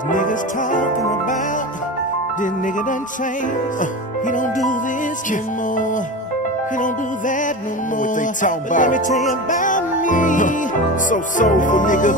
These niggas talking about this nigga done changed. Uh, he don't do this no more. He don't do that no more. What they talking about? let me tell you about me. So soulful, nigga.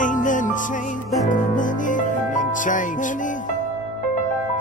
Ain't nothing changed but the money. Nothing changed. Money.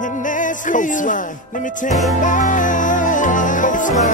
And that's Coastline. Let me tell you about Coastline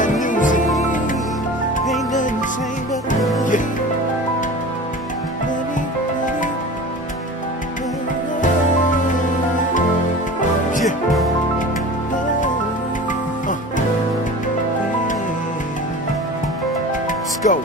go.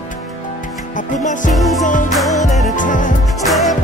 I put my shoes on one at a time.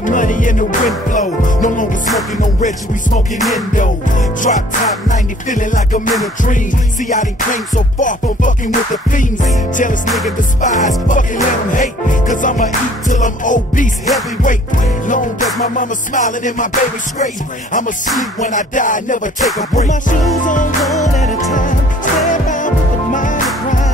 The money and the wind flow. No longer smoking on Reggie, we smoking Indo. Drop top 90, feeling like I'm in a dream. See, I didn't came so far from fucking with the fiends. Jealous nigga despise, fucking let them hate. Cause I'ma eat till I'm obese, heavyweight. Long as my mama smiling and my baby straight. I'ma sleep when I die, never take a break. Put my shoes on one at a time.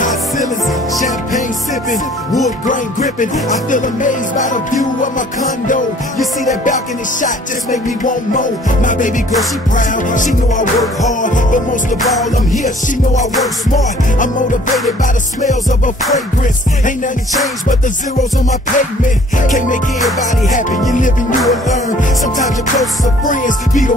High ceilings, champagne sipping, wood grain gripping. I feel amazed by the view of my condo. You see that balcony shot just make me want more. My baby girl, she proud. She know I work hard, but most of all, I'm here. She know I work smart. I'm motivated by the smells of her fragrance. Ain't nothing changed but the zeros on my pavement. Can't make everybody happy. You live and you will learn. Sometimes your closest of friends be the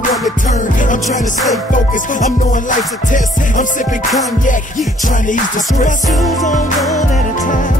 one that turn. I'm trying to stay focused. I'm knowing life's a test. I'm sipping cognac, trying to ease the stress. one at a time.